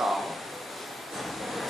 สอง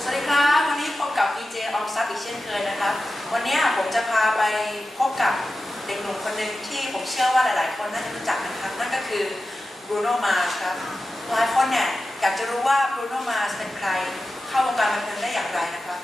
สวัสดีครับวันนี้พบกับ DJ ออมซับอีกเช่นเคยนะครับ วันนี้ผมจะพาไปพบกับเด็กหนุ่มคนหนึ่งที่ผมเชื่อว่าหลาย ๆ คนน่าจะรู้จักนะครับนั่นก็คือบรูโนมาสครับหลายคนเนี่ยอยากจะรู้ว่าบรูโนมาสเป็นใคร เข้าวงการบันเทิงได้อย่างไรนะครับ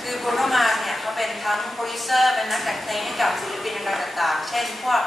คือบรูโนมาสเนี่ยเขาเป็นทั้งโปรดิวเซอร์เป็นนักแต่งเพลงให้กับศิลปินดังๆต่าง ๆ เช่นพวก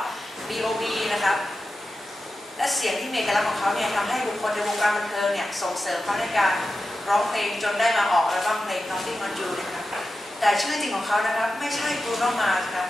B.O.B นะครับ และเสียงที่มีเอกลักษณ์ของเขาเนี่ยทำให้บุคคลในวงการบันเทิงเนี่ยส่งเสริมเขาในการร้องเพลงจนได้มาออกอัลบั้มเพลง Nothing on You นะครับแต่ชื่อจริงของเขานะครับไม่ใช่ Bruno Mars ครับ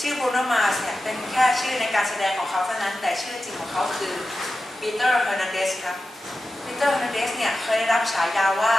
ชื่อ Bruno Mars เนี่ยเป็นแค่ชื่อในการแสดงของเขาเท่านั้น แต่ชื่อจริงของเขาคือ Peter Hernandez ครับ Peter Hernandez เนี่ยเคยได้รับฉายาว่า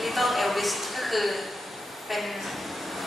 Little Elvis ก็คือเป็น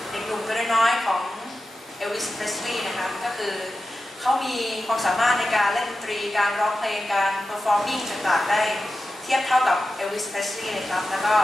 เด็กหนุ่มตัวน้อยของ Elvis Presley นะครับก็คือ เขามีความสามารถในการเล่นดนตรี การร้องเพลง การ performing ต่างๆ ได้เทียบเท่ากับ Elvis Presley เลยครับ แล้วก็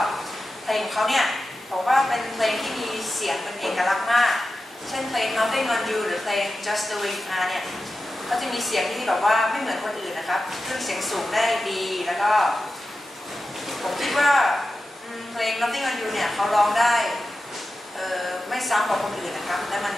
เพลงของเขาเนี่ยผมว่าเป็นเพลงที่มีเสียงเป็นเอกลักษณ์มาก เช่นเพลง Nothing on You หรือเพลง Just the Way You Are เนี่ยเขาจะมีเสียงที่แบบว่าไม่เหมือนคนอื่นนะครับเครื่องเสียงสูงได้ดี แล้วก็ ผมคิดว่าเพลง Nothing on You เนี่ยเขาร้องได้ไม่ซ้ำกว่าคนอื่นนะครับ และมัน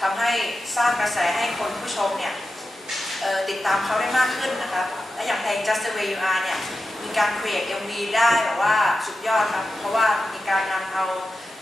ทำให้สร้างกระแสให้คนผู้ชมเนี่ยติดตามเขาได้มากขึ้นนะครับ และอย่างเพลง Just the Way You Are เนี่ยมีการ create MV ได้แบบว่าสุดยอดครับ เพราะว่ามีการนำเอา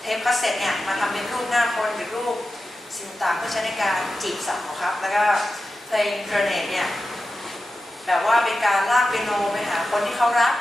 เทปคาสเซ็ตเนี่ยมาทำเป็นรูปหน้าคนหรือรูปสิ่งต่างเพื่อใช้ในการจีบสาวครับ แล้วก็เพลง Grenade เนี่ยแบบว่าเป็นการลากเปียโนไปหาคนที่เขารัก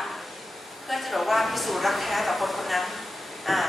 เพื่อจะแบบว่าพิสูจน์รักแท้ต่อคนคนนั้น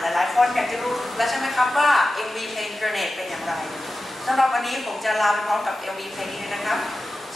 หลายๆ คนอยากจะรู้แล้วใช่ไหมครับว่า MV เพลง Grenade เป็นอย่างไรสำหรับวันนี้ผมจะลาไปพร้อมกับ MV เพลงนี้เลยนะครับ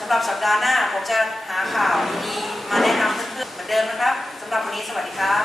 สำหรับสัปดาห์หน้าผมจะหาข่าวดีๆมาแนะนำเพื่อนๆเหมือนเดิมนะครับสำหรับวันนี้สวัสดีครับ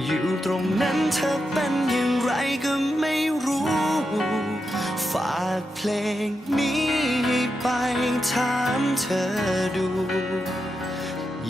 อยู่ตรงนั้นเธอเป็นอย่างไรก็ไม่รู้ ฝากเพลงนี้ไปถามเธอดู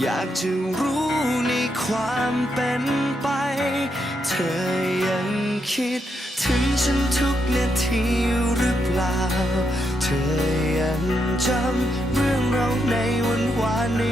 อยากจะรู้ในความเป็นไป เธอยังคิดถึงฉันทุกนาทีหรือเปล่า เธอยังจำเรื่องเราในวันวานนี้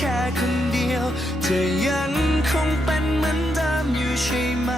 แค่คนเดียวเธอยังคงเป็นเหมือนเดิมอยู่ใช่ไหม